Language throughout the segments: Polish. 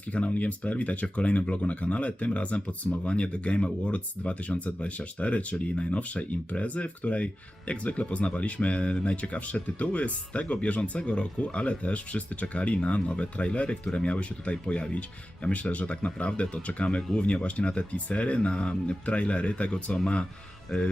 Śląski, kanał Games.pl. Witajcie w kolejnym vlogu na kanale. Tym razem podsumowanie The Game Awards 2024, czyli najnowszej imprezy, w której jak zwykle poznawaliśmy najciekawsze tytuły z tego bieżącego roku, ale też wszyscy czekali na nowe trailery, które miały się tutaj pojawić. Ja myślę, że tak naprawdę to czekamy głównie właśnie na te teasery, na trailery tego, co ma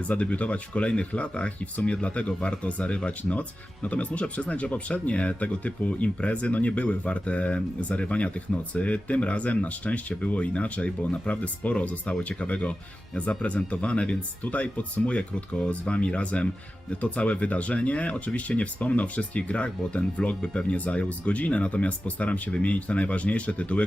zadebiutować w kolejnych latach i w sumie dlatego warto zarywać noc. Natomiast muszę przyznać, że poprzednie tego typu imprezy no nie były warte zarywania tych nocy. Tym razem na szczęście było inaczej, bo naprawdę sporo zostało ciekawego zaprezentowane, więc tutaj podsumuję krótko z Wami razem to całe wydarzenie. Oczywiście nie wspomnę o wszystkich grach, bo ten vlog by pewnie zajął z godzinę, natomiast postaram się wymienić te najważniejsze tytuły,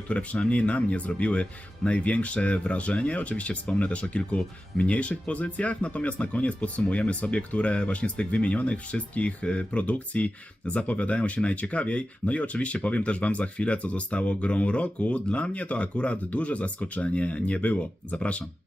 które przynajmniej na mnie zrobiły największe wrażenie. Oczywiście wspomnę też o kilku mniejszych pozycjach, natomiast na koniec podsumujemy sobie, które właśnie z tych wymienionych wszystkich y, produkcji zapowiadają się najciekawiej. No i oczywiście powiem też Wam za chwilę, co zostało grą roku. Dla mnie to akurat duże zaskoczenie nie było. Zapraszam.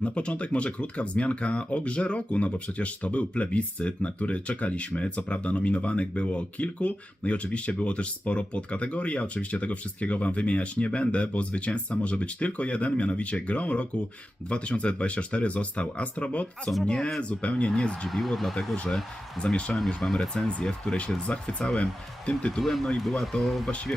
Na początek może krótka wzmianka o grze roku, no bo przecież to był plebiscyt, na który czekaliśmy. Co prawda nominowanych było kilku, no i oczywiście było też sporo podkategorii, a oczywiście tego wszystkiego wam wymieniać nie będę, bo zwycięzca może być tylko jeden, mianowicie grą roku 2024 został Astrobot, co Astrobot! mnie zupełnie nie zdziwiło, dlatego że zamieszczałem już wam recenzję, w której się zachwycałem tym tytułem, no i była to właściwie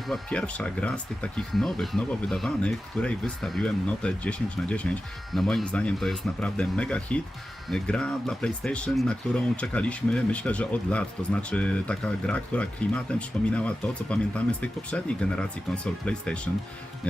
chyba pierwsza gra z tych takich nowych, nowo wydawanych, której wystawiłem notę 10 na 10. No moim zdaniem to jest naprawdę mega hit. Gra dla PlayStation, na którą czekaliśmy myślę, że od lat. To znaczy taka gra, która klimatem przypominała to, co pamiętamy z tych poprzednich generacji konsol PlayStation.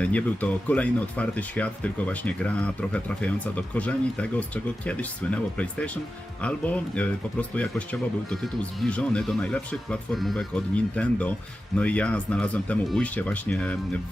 Nie był to kolejny otwarty świat, tylko właśnie gra trochę trafiająca do korzeni tego, z czego kiedyś słynęło PlayStation, albo e, po prostu jakościowo był to tytuł zbliżony do najlepszych platformówek od Nintendo. No i ja znalazłem temu ujście właśnie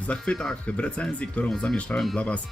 w zachwytach, w recenzji, którą zamieszczałem dla Was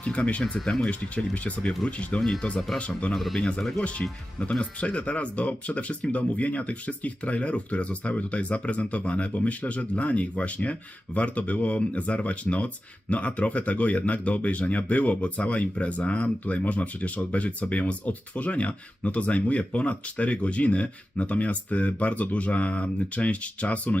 kilka miesięcy temu. Jeśli chcielibyście sobie wrócić do niej, to zapraszam do nadrobienia zaległości. Natomiast przejdę teraz do przede wszystkim do omówienia tych wszystkich trailerów, które zostały tutaj zaprezentowane, bo myślę, że dla nich właśnie warto było zarwać noc. No a trochę tego jednak do obejrzenia było, bo cała impreza, tutaj można przecież obejrzeć sobie ją z odtworzenia, no to zajmuje ponad 4 godziny. Natomiast y, bardzo duża część czasu, no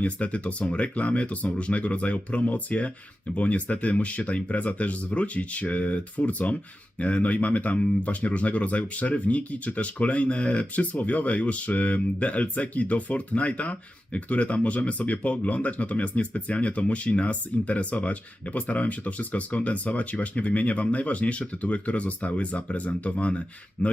niestety to są reklamy, to są różnego rodzaju promocje, bo niestety musi się ta impreza też zwrócić e, twórcom. E, No i mamy tam właśnie różnego rodzaju przerywniki, czy też kolejne przysłowiowe już e, DLC-ki do Fortnite'a, które tam możemy sobie pooglądać, natomiast niespecjalnie to musi nas interesować. Ja postarałem się to wszystko skondensować i właśnie wymienię Wam najważniejsze tytuły, które zostały zaprezentowane. No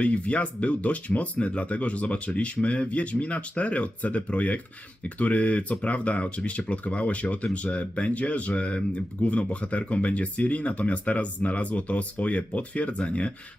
i wjazd był dość mocny, dlatego że zobaczyliśmy Wiedźmina 4 od CD Projekt, który co prawda oczywiście plotkowało się o tym, że będzie, że główną bohaterką będzie Ciri, natomiast teraz znalazło to swoje potwierdzenie.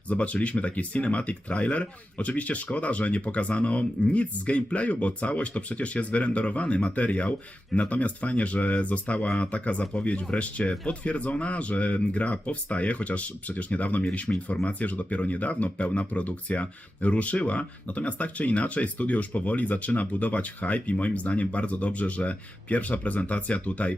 Zobaczyliśmy taki cinematic trailer. Oczywiście szkoda, że nie pokazano nic z gameplayu, bo całość to przecież jest wyrenderowany materiał. Natomiast fajnie, że została taka zapowiedź wreszcie potwierdzona, że gra powstaje, chociaż przecież niedawno mieliśmy informację, że dopiero niedawno pełna produkcja ruszyła. Natomiast tak czy inaczej, studio już powoli zaczyna budować hype i moim zdaniem bardzo dobrze, że pierwsza prezentacja tutaj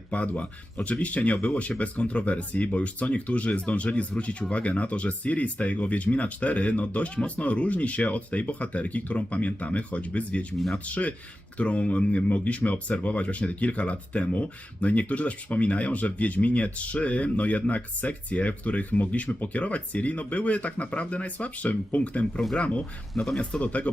padła. Oczywiście nie obyło się bez kontrowersji, bo już co niektórzy zdążyli zwrócić uwagę na to, że Siri z tego Wiedźmina 4 no dość mocno różni się od tej bohaterki, którą pamiętamy choćby z Wiedźmina 3 którą mm, mogliśmy obserwować właśnie te kilka lat temu. No i niektórzy też przypominają, że w Wiedźminie 3, no jednak sekcje, w których mogliśmy pokierować Ciri, no były tak naprawdę najsłabszym punktem programu. Natomiast co do tego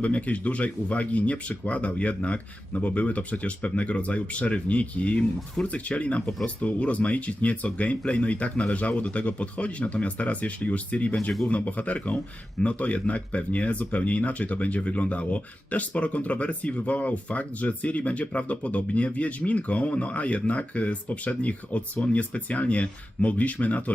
bym jakiejś dużej uwagi nie przykładał jednak, no bo były to przecież pewnego rodzaju przerywniki. Twórcy chcieli nam po prostu urozmaicić nieco gameplay, no i tak należało do tego podchodzić. Natomiast teraz, jeśli już Ciri będzie główną bohaterką, no to jednak pewnie zupełnie inaczej to będzie wyglądało. Też sporo kontrowersji wywołał fakt, że Ciri będzie prawdopodobnie Wiedźminką, no a jednak e, z poprzednich odsłon niespecjalnie mogliśmy na to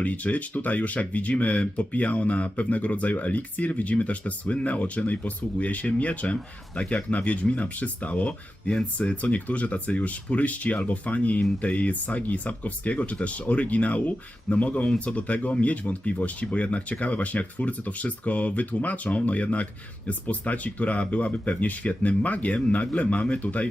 liczyć. Tutaj już jak widzimy popija ona pewnego rodzaju eliksir, widzimy też te słynne oczy, no i posługuje się mieczem, tak jak na Wiedźmina przystało, więc e, co niektórzy tacy już puryści albo fani tej sagi Sapkowskiego, czy też oryginału, no mogą co do tego mieć wątpliwości, bo jednak ciekawe właśnie jak twórcy to wszystko wytłumaczą, no jednak z postaci, która byłaby pewnie świetnym magiem, nagle mamy tutaj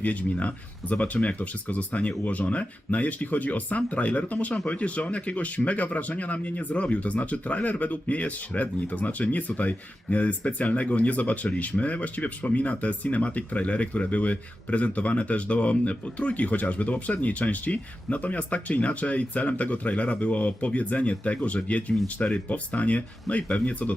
Wiedźmina. Zobaczymy, jak to wszystko zostanie ułożone. No a jeśli chodzi o sam trailer, to muszę powiedzieć, że on jakiegoś mega wrażenia na mnie nie zrobił. To znaczy, trailer według mnie jest średni, to znaczy nic tutaj e, specjalnego nie zobaczyliśmy. Właściwie przypomina te cinematic trailery, które były prezentowane też do e, trójki chociażby, do poprzedniej części. Natomiast tak czy inaczej, celem tego trailera było powiedzenie tego, że Wiedźmin 4 powstanie, no i pewnie co do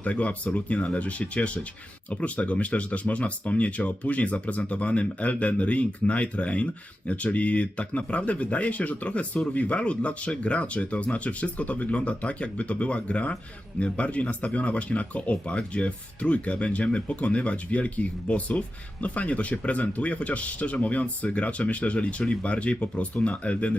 tego absolutnie należy się cieszyć. Oprócz tego myślę, że też można wspomnieć o później zaprezentowanym Elden Ring Night Rain, czyli tak naprawdę wydaje się, że trochę survivalu dla trzech graczy, to znaczy wszystko to wygląda tak, jakby to była gra bardziej nastawiona właśnie na koopa, gdzie w trójkę będziemy pokonywać wielkich bossów. No fajnie to się prezentuje, chociaż szczerze mówiąc gracze myślę, że liczyli bardziej po prostu na Elden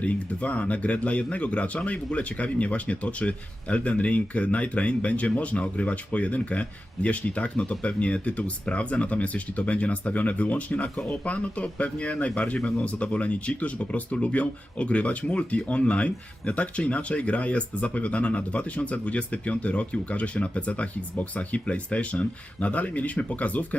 Ring 2, na grę dla jednego gracza, no i w ogóle ciekawi mnie właśnie to, czy Elden Ring Night Rain będzie można ogrywać w pojedynkę. Jeśli tak, no to pewnie tytuł sprawdzę, natomiast jeśli to będzie nastawione wyłącznie na koopa, no to pewnie najbardziej będą zadowoleni ci, którzy po prostu lubią ogrywać multi online. Tak czy inaczej, gra jest zapowiadana na 2025 rok i ukaże się na PC-tach, Xboxach i PlayStation. Nadal mieliśmy pokazówkę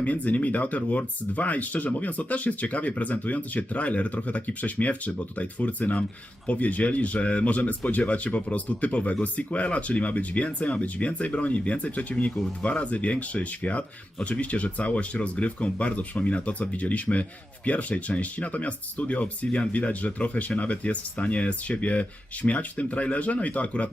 m.in. The Outer Worlds 2 i szczerze mówiąc, to też jest ciekawie prezentujący się trailer, trochę taki prześmiewczy, bo tutaj twórcy nam powiedzieli, że możemy spodziewać się po prostu typowego sequela, czyli ma być więcej, ma być więcej broni, więcej przeciwników, dwa razy większy świat. Oczywiście, że całość rozgrywką bardzo przypomina to, co widzieliśmy w pierwszej części, natomiast studio Obsidian widać, że trochę się nawet jest w stanie z siebie śmiać w tym trailerze, no i to akurat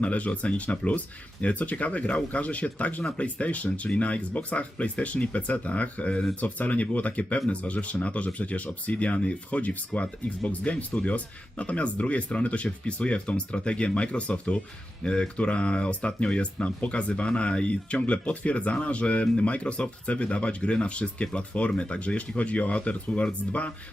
należy ocenić na plus. Co ciekawe, gra ukaże się także na PlayStation, czyli na Xboxach, PlayStation i PC-tach, e, co wcale nie było takie pewne, zważywszy na to, że przecież Obsidian wchodzi w skład Xbox Game Studios, natomiast z drugiej strony to się wpisuje w tą strategię Microsoftu, e, która ostatnio jest nam pokazywana i ciągle potwierdzana, że Microsoft chce wydawać gry na wszystkie platformy. Także jeśli chodzi o Outer Worlds 2,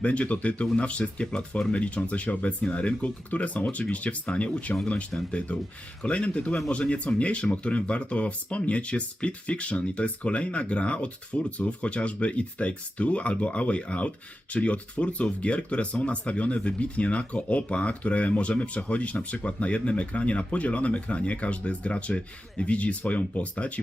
będzie to tytuł na wszystkie platformy liczące się obecnie na rynku, które są oczywiście w stanie uciągnąć ten tytuł. Kolejnym tytułem, może nieco mniejszym, o którym warto wspomnieć, jest Split Fiction i to jest kolejna gra od twórców chociażby It Takes Two albo A Way Out, czyli od twórców gier, które są nastawione wybitnie na koopa, które możemy przechodzić na przykład na jednym ekranie, na podzielonym ekranie. Każdy z graczy widzi swoją postać i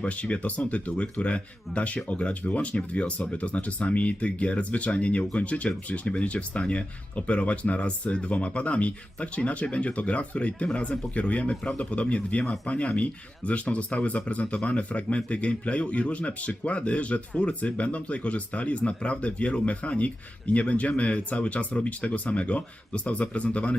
właściwie to są tytuły, które da się ograć wyłącznie w dwie osoby. To znaczy sami tych gier zwyczajnie nie ukończycie, bo przecież nie będziecie w stanie operować naraz dwoma padami. Tak czy inaczej będzie to gra, w której tym razem pokierujemy prawdopodobnie dwiema paniami. Zresztą zostały zaprezentowane fragmenty gameplayu i różne przykłady, że twórcy będą tutaj korzystali z naprawdę wielu mechanik i nie będziemy cały czas robić tego samego. Został zaprezentowany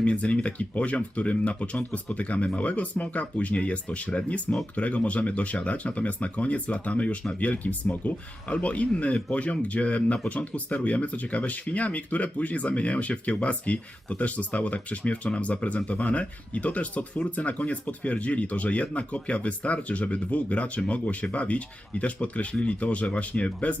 m.in. taki poziom, w którym na początku spotykamy małego smoka, później jest to średni smok, którego możemy dosiadać, natomiast na koniec latamy już na wielkim smoku, albo inny poziom, gdzie na początku sterujemy, co ciekawe, świniami, które później zamieniają się w kiełbaski. To też zostało tak prześmiewczo nam zaprezentowane. I to też, co twórcy na koniec potwierdzili, to, że jedna kopia wystarczy, żeby dwóch graczy mogło się bawić. I też podkreślili to, że właśnie bez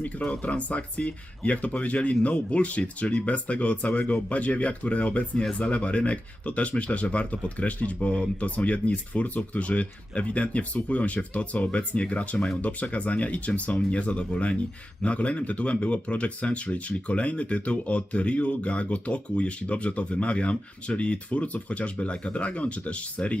mikrotransakcji jak to powiedzieli, no bullshit, czyli bez tego całego badziewia, które obecnie zalewa rynek, to też myślę, że warto podkreślić, bo to są jedni z twórców, którzy ewidentnie wsłuchują się w to, co obecnie gracze mają do przekazania i czym są niezadowoleni. No a kolejnym tytułem było Project Century, czyli kolejny tytuł od Ryuga Gotoku, jeśli dobrze to wymawiam, czyli twórców chociażby Like a Dragon, czy też serii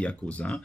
Yakuza.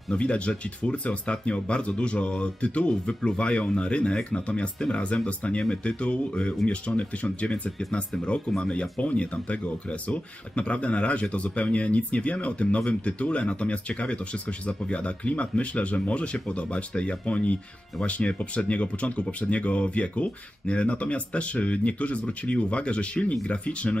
No widać, że ci twórcy ostatnio bardzo dużo tytułów wypluwają na rynek, natomiast tym razem dostaniemy tytuł y, umieszczony w 1915 roku, mamy Japonię tamtego okresu. Tak naprawdę na razie to zupełnie nic nie wiemy o tym nowym tytule, natomiast ciekawie to wszystko się zapowiada. Klimat myślę, że może się podobać tej Japonii właśnie poprzedniego, początku poprzedniego wieku, Y, natomiast też y, niektórzy zwrócili uwagę, że silnik graficzny no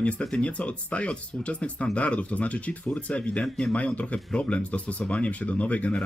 niestety nieco odstaje od współczesnych standardów, to znaczy ci twórcy ewidentnie mają trochę problem z dostosowaniem się do nowej generacji.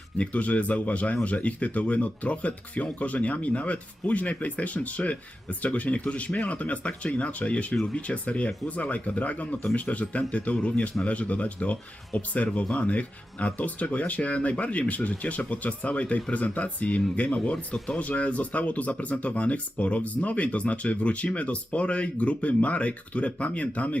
Niektórzy zauważają, że ich tytuły no trochę tkwią korzeniami nawet w późnej PlayStation 3, z czego się niektórzy śmieją, natomiast tak czy inaczej, jeśli lubicie serię Yakuza, Like a Dragon, no to myślę, że ten tytuł również należy dodać do obserwowanych, a to z czego ja się najbardziej myślę, że cieszę podczas całej tej prezentacji Game Awards, to to, że zostało tu zaprezentowanych sporo wznowień, to znaczy wrócimy do sporej grupy marek, które pamiętamy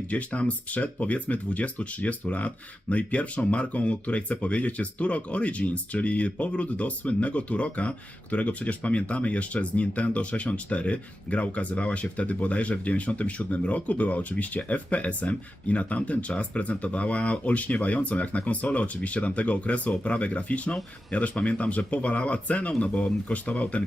gdzieś tam sprzed powiedzmy 20-30 lat, no i pierwszą marką, o której chcę powiedzieć jest Turok Origins, czyli powrót do słynnego Turoka, którego przecież pamiętamy jeszcze z Nintendo 64. Gra ukazywała się wtedy bodajże w 97 roku, była oczywiście FPS-em i na tamten czas prezentowała olśniewającą, jak na konsolę oczywiście tamtego okresu, oprawę graficzną. Ja też pamiętam, że powalała ceną, no bo kosztował ten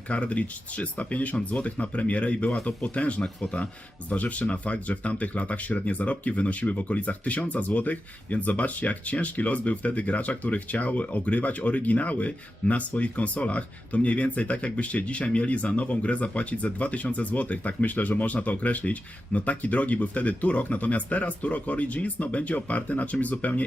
cartridge 350 zł na premierę i była to potężna kwota, zważywszy na fakt, że w tamtych latach średnie zarobki wynosiły w okolicach 1000 zł, więc zobaczcie, jak ciężki los był wtedy gracza, który chciał ogrywać oryginały na swoich konsolach. To mniej więcej tak, jakbyście dzisiaj mieli za nową grę zapłacić ze 2000 zł. Tak myślę, że można to określić. No taki drogi był wtedy Turok, natomiast teraz Turok Origins no, będzie oparty na czymś zupełnie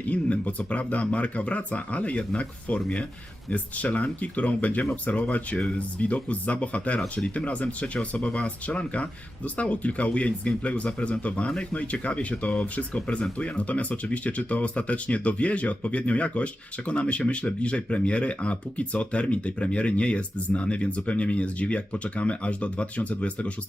innym, bo co prawda marka wraca, ale jednak w formie strzelanki, którą będziemy obserwować e, z widoku za bohatera, czyli tym razem trzecioosobowa strzelanka. Zostało kilka ujęć z gameplayu zaprezentowanych, no i ciekawie się to wszystko prezentuje, natomiast oczywiście czy to ostatecznie dowiezie odpowiednią jakość, przekonamy się myślę bliżej premiery, a póki co termin tej premiery nie jest znany, więc zupełnie mnie nie zdziwi, jak poczekamy aż do 2026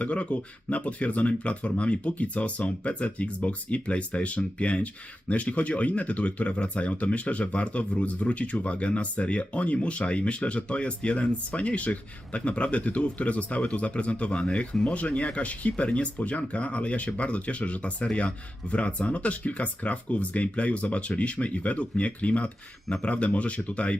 roku na potwierdzonymi platformami, póki co są PC, Xbox i PlayStation 5. No jeśli chodzi o inne tytuły, które wracają, to myślę, że warto wró- zwrócić uwagę na serię Onimusha i myślę, że to jest jeden z fajniejszych tak naprawdę tytułów, które zostały tu zaprezentowanych. Może nie jakaś hiper niespodzianka, ale ja się bardzo cieszę, że ta seria wraca. No też kilka skrawków z gameplayu zobaczyliśmy i według mnie klimat naprawdę może się tutaj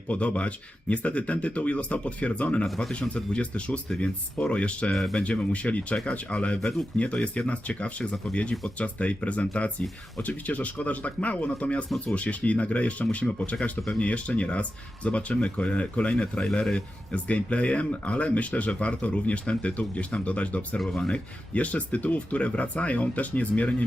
podobać. Niestety ten tytuł został potwierdzony na 2026, więc sporo jeszcze będziemy musieli czekać, ale według mnie to jest jedna z ciekawszych zapowiedzi podczas tej prezentacji. Oczywiście, że szkoda, że tak mało, natomiast no cóż, jeśli na grę jeszcze musimy poczekać, to pewnie jeszcze nie raz zobaczymy kole- kolejne trailery z gameplayem, ale myślę, że warto również ten tytuł gdzieś tam dodać do obserwowanych. Jeszcze z tytułów, które wracają, też niezmiernie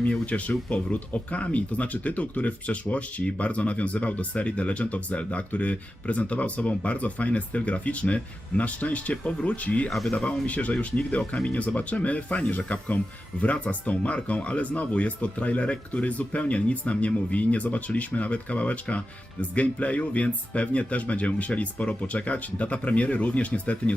mnie ucieszył powrót Okami, to znaczy tytuł, który w przeszłości bardzo nawiązywał do serii The Legend of Zelda, który prezentował sobą bardzo fajny styl graficzny. Na szczęście powróci, a wydawało mi się, że już nigdy Okami nie zobaczymy. Fajnie, że Capcom wraca z tą marką, ale znowu jest to trailerek, który zupełnie nic nam nie mówi. Nie zobaczyliśmy nawet kawałeczka z gameplayu, więc pewnie też będziemy musieli sporo poczekać. Data premiery również niestety nie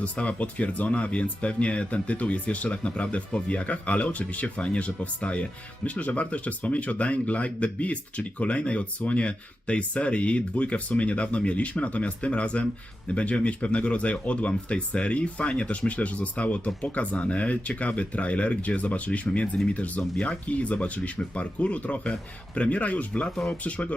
została potwierdzona, więc pewnie ten tytuł jest jeszcze tak naprawdę w powijakach, ale oczywiście fajnie, że powstaje. Myślę, że warto jeszcze wspomnieć o Dying Like the Beast, czyli kolejnej odsłonie tej serii. Dwójkę w sumie niedawno mieliśmy, natomiast tym razem będziemy mieć pewnego rodzaju odłam w tej serii. Fajnie też myślę, że zostało to pokazane. Ciekawy trailer, gdzie zobaczyliśmy między innymi też zombiaki, zobaczyliśmy parkouru trochę. Premiera już w lato przyszłego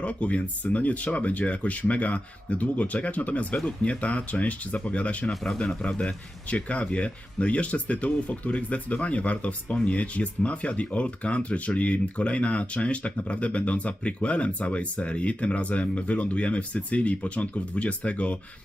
roku, więc no nie trzeba będzie jakoś mega długo czekać, natomiast według mnie ta część zapowiada się naprawdę, naprawdę ciekawie. No i jeszcze z tytułów, o których zdecydowanie warto wspomnieć, jest Mafia The Old Country, czyli kolejna część tak naprawdę będąca prequelem całej serii. Tym razem wylądujemy w Sycylii początków XX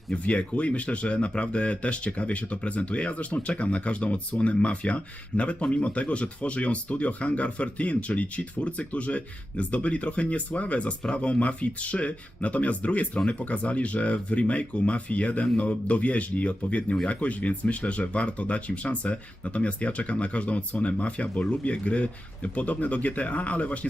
wieku i myślę, że naprawdę też ciekawie się to prezentuje. Ja zresztą czekam na każdą odsłonę Mafia, nawet pomimo tego, że tworzy ją studio Hangar 13, czyli ci twórcy, którzy zdobyli trochę niesławę za sprawą Mafii 3, natomiast z drugiej strony pokazali, że w remake'u Mafii 1 no, dowieźli odpowiednią jakość, więc myślę, że warto dać im szansę. Natomiast ja czekam na każdą odsłonę Mafia, bo lubię gry podobne do GTA, ale właśnie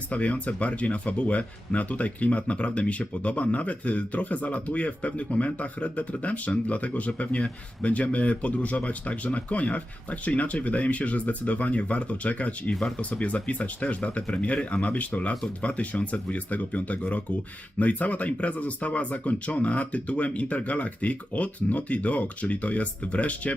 stawiające bardziej na fabułę. Na tutaj klimat naprawdę mi się podoba. Nawet y, trochę zalatuje w pewnych momentach Red Dead Redemption, dlatego że pewnie będziemy podróżować także na koniach. Tak czy inaczej, wydaje mi się, że zdecydowanie warto czekać i warto sobie zapisać też datę premiery, a ma być to lato 2025 roku. No i cała ta impreza została zakończona tytułem Intergalactic od Naughty Dog, czyli to jest wreszcie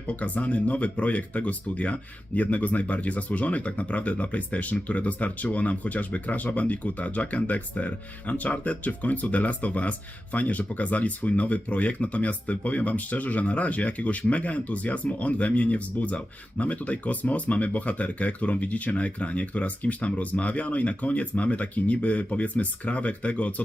pokazany nowy projekt tego studia, jednego z najbardziej zasłużonych tak naprawdę dla PlayStation, które dostarczyło nam chociażby Crash'a Bandicoota, Jack and Dexter, Uncharted czy w końcu The Last of Us. Fajnie, że pokazali swój nowy projekt, natomiast powiem wam szczerze, że na razie jakiegoś mega entuzjazmu on we mnie nie wzbudzał. Mamy tutaj kosmos, mamy bohaterkę, którą widzicie na ekranie, która z kimś tam rozmawia, no i na koniec mamy taki niby powiedzmy skrawek tego, co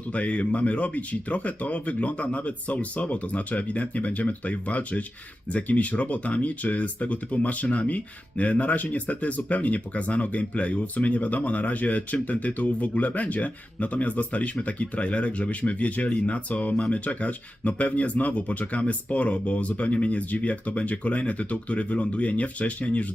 tutaj mamy robić i trochę to wygląda nawet soulsowo, to znaczy ewidentnie będziemy tutaj walczyć z jakimiś robotami czy z tego typu maszynami. E, Na razie niestety zupełnie nie pokazano gameplayu, w sumie nie wiadomo na razie czym ten tytuł w ogóle będzie, natomiast dostaliśmy taki trailerek, żebyśmy wiedzieli na co mamy czekać. No pewnie znowu poczekamy sporo, bo zupełnie mnie nie zdziwi jak to będzie kolejny tytuł, który wyląduje nie wcześniej niż w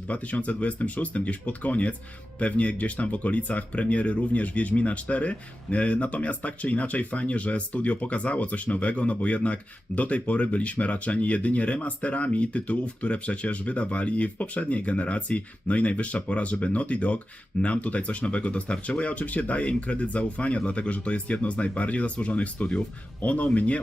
2026, gdzieś pod koniec, pewnie gdzieś tam w okolicach premiery również Wiedźmina 4. E, Natomiast tak czy inaczej fajnie, że studio pokazało coś nowego, no bo jednak do tej pory byliśmy raczeni jedynie remasterami tytułów, które przecież wydawali w poprzedniej generacji. No i najwyższa pora, żeby Naughty Dog nam tutaj coś nowego dostarczyło. Ja oczywiście daję im kredyt zaufania, dlatego że to jest jedno z najbardziej zasłużonych studiów. Ono mnie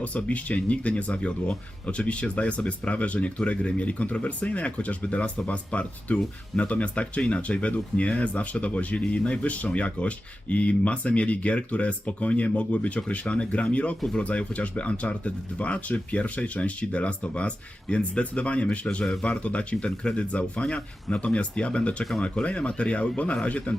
osobiście nigdy nie zawiodło. Oczywiście zdaję sobie sprawę, że niektóre gry mieli kontrowersyjne, jak chociażby The Last of Us Part 2, natomiast tak czy inaczej, według mnie zawsze dowozili najwyższą jakość i masę mieli gier, które spokojnie mogły być określane grami roku w rodzaju chociażby Uncharted 2 czy pierwszej części The Last of Us, więc zdecydowanie myślę, że warto dać im ten kredyt zaufania, natomiast ja będę czekał na kolejne materiały, bo na razie ten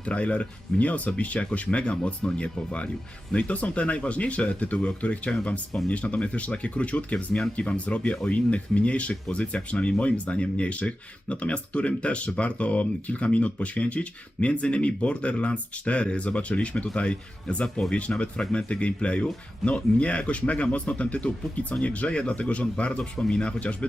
trailer mnie osobiście jakoś mega mocno nie powalił. No i to są te najważniejsze tytuły, o których chciałem wam wspomnieć, natomiast jeszcze takie króciutkie wzmianki wam zrobię o innych mniejszych pozycjach, przynajmniej moim zdaniem mniejszych, natomiast którym też warto kilka minut poświęcić. Między innymi Borderlands 4, zobaczyliśmy tutaj zapowiedź, nawet fragmenty gameplayu. No mnie jakoś mega mocno ten tytuł póki co nie grzeje, dlatego że on bardzo przypomina chociażby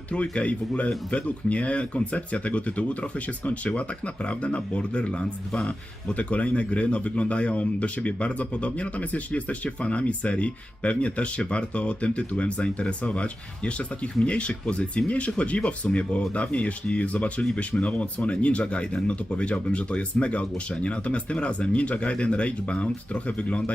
trójkę i w ogóle według mnie koncepcja tego tytułu trochę się skończyła tak naprawdę na Borderlands 2, bo te kolejne gry no wyglądają do siebie bardzo podobnie, natomiast jeśli jesteście fanami serii, pewnie też się warto tym tytułem zainteresować. Jeszcze z takich mniejszych pozycji, mniejszych o dziwo w sumie, bo dawniej jeśli zobaczylibyśmy nową odsłonę Ninja Gaiden, no to powiedziałbym, że to jest mega ogłoszenie, natomiast tym razem Ninja Gaiden Ragebound trochę wygląda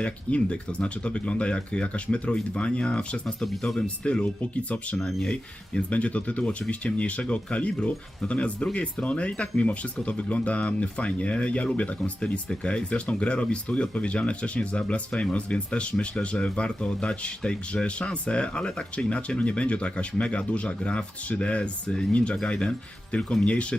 jak indyk, to znaczy to wygląda jak jakaś Metroidvania w 16-bitowym stylu, póki co przynajmniej, więc będzie to tytuł oczywiście mniejszego kalibru, natomiast z drugiej strony i tak mimo wszystko to wygląda fajnie, ja lubię taką stylistykę i zresztą grę robi studio odpowiedzialne wcześniej za Blasphemous, więc też myślę, że warto dać tej grze szansę, ale tak czy inaczej, no nie będzie to jakaś mega duża gra w 3D z Ninja Gaiden, tylko mniejszy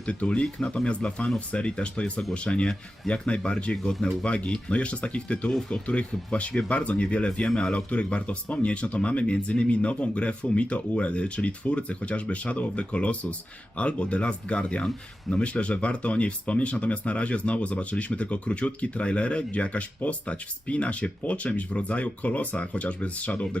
tytulik, natomiast dla fanów serii też to jest ogłoszenie jak najbardziej godne uwagi. No jeszcze z takich tytułów, o których właściwie bardzo niewiele wiemy, ale o których warto wspomnieć, no to mamy m.in. nową grę Fumito Uedy, czyli twórcy chociażby Shadow of the Colossus albo The Last Guardian. No myślę, że warto o niej wspomnieć, natomiast na razie znowu zobaczyliśmy tylko króciutki trailerek, gdzie jakaś postać wspina się po czymś w rodzaju kolosa, chociażby z Shadow of the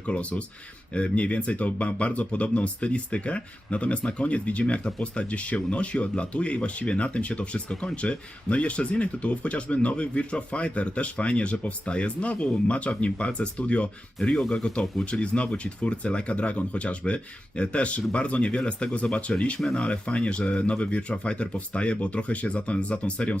Colossus. E, Mniej więcej to ma bardzo podobną stylistykę, natomiast na koniec widzimy, jak ta postać gdzieś się unosi, odlatuje i właściwie na tym się to wszystko kończy. No i jeszcze z innych tytułów, chociażby nowy Virtua Fighter, też fajnie, że powstaje. Znowu macza w nim palce studio Ryoga Gotoku, czyli znowu ci twórcy Like a Dragon chociażby. E, Też bardzo niewiele z tego zobaczyliśmy, no ale fajnie, że nowy Virtua Fighter powstaje, bo trochę się za tą, za tą serią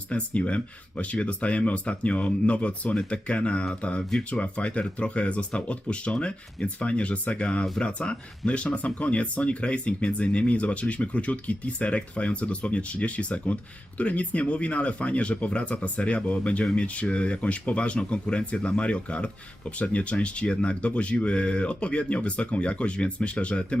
stęskniłem. Właściwie dostajemy ostatnio nowe odsłony Tekkena, ta Virtua Fighter trochę został odpuszczony, więc fajnie, że Sega wraca. No jeszcze na sam koniec Sonic Racing między innymi zobaczyliśmy króciutki teaserek trwający dosłownie 30 sekund, który nic nie mówi, no ale fajnie, że powraca ta seria, bo będziemy mieć e, jakąś poważną konkurencję dla Mario Kart. Poprzednie części jednak dowoziły odpowiednio wysoką jakość, więc myślę, że tym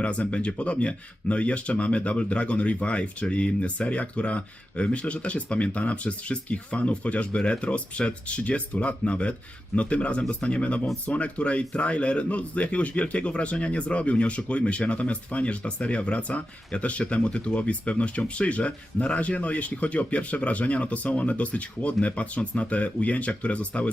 razem będzie podobnie. No i jeszcze mamy Double Dragon Revive, czyli seria, która e, myślę, że też jest pamiętana przez wszystkich fanów, chociażby retro sprzed 30 lat nawet. No tym razem dostaniemy nową odsłonę, której trailer, no z jakiegoś wielkiego wrażenia nie zrobił, nie oszukujmy się, natomiast fajnie, że ta seria wraca. Ja też się temu tytułowi z pewnością przyjrzę. Na razie, no jeśli chodzi o pierwsze wrażenia, no to są one dosyć chłodne, patrząc na te ujęcia, które zostały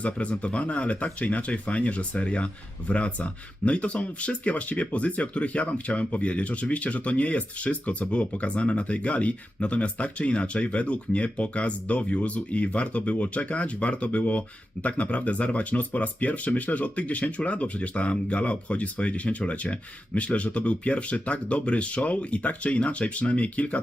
zaprezentowane, ale tak czy inaczej fajnie, że seria wraca. No i to są wszystkie właściwie pozycje, o których ja Wam chciałem powiedzieć. Oczywiście, że to nie jest wszystko, co było pokazane na tej gali, natomiast tak czy inaczej, według mnie pokaz dowiózł i warto było czekać, warto było tak naprawdę zarwać noc po raz pierwszy. Myślę, że od tych 10 lat, bo przecież ta gala obchodzi swoje dziesięciolecie. Myślę, że to był pierwszy tak dobry show i tak czy inaczej, przynajmniej kilka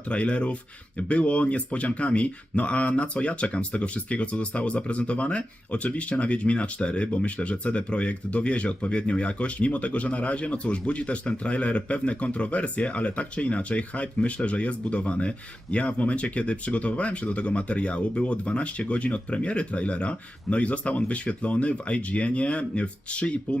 trailerów było niespodziankami. No a na co ja czekam z tego wszystkiego, co zostało zaprezentowane? Oczywiście na Wiedźmina 4, bo myślę, że CD Projekt dowiezie odpowiednią jakość, mimo tego, że na razie, no cóż, budzi też ten trailer pewne kontrowersje, ale tak czy inaczej, hype myślę, że jest budowany. Ja w momencie, kiedy przygotowywałem się do tego materiału, było 12 godzin od premiery trailera, no i został on wyświetlony w IGN-ie w 3,5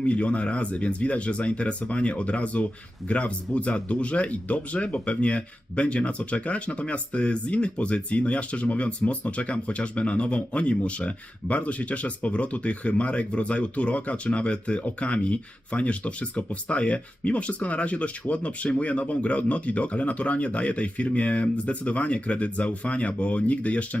miliona razy, więc widać, że zainteresowanie od razu gra wzbudza duże i dobrze, bo pewnie będzie na co czekać. Natomiast y, z innych pozycji, no ja szczerze mówiąc mocno czekam chociażby na nową Onimuszę. Bardzo się cieszę z powrotu tych marek w rodzaju Turoka, czy nawet y, Okami. Fajnie, że to wszystko powstaje. Mimo wszystko na razie dość chłodno przyjmuję nową grę od Naughty Dog, ale naturalnie daję tej firmie zdecydowanie kredyt zaufania, bo nigdy jeszcze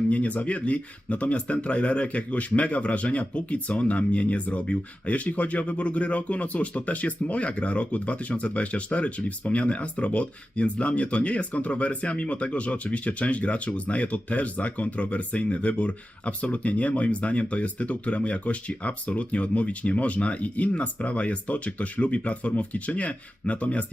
mnie nie zawiedli. Natomiast ten trailerek jakiegoś mega wrażenia póki co na mnie nie zrobił. A jeśli chodzi o wybór gry roku, no cóż, to też jest moja gra roku 2024, czyli wspomniany Astrobot, więc dla mnie to nie jest kontrowersja, mimo tego, że oczywiście część graczy uznaje to też za kontrowersyjny wybór. Absolutnie nie, moim zdaniem to jest tytuł, któremu jakości absolutnie odmówić nie można i inna sprawa jest to, czy ktoś lubi platformówki, czy nie. Natomiast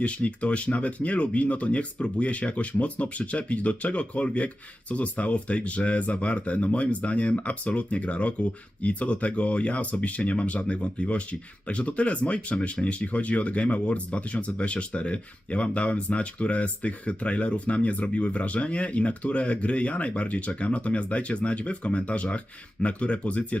jeśli ktoś nawet nie lubi, no to niech spróbuje się jakoś mocno przyczepić do czegokolwiek, co zostało w tej grze zawarte. No moim zdaniem absolutnie gra roku i co do tego ja osobiście nie mam żadnych wątpliwości. Także to tyle z moich przemyśleń, jeśli chodzi o The Game Awards 2024. Ja Wam dałem znać, które z tych trailerów na mnie zrobiły wrażenie i na które gry ja najbardziej czekam. Natomiast dajcie znać Wy w komentarzach, na które pozycje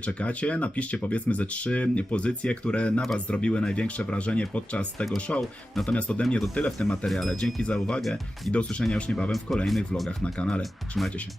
czekacie. Napiszcie powiedzmy ze trzy pozycje, które na Was zrobiły największe wrażenie podczas tego show. Natomiast ode mnie to tyle w tym materiale. Dzięki za uwagę i do usłyszenia już niebawem w kolejnych vlogach na kanale. Trzymajcie się.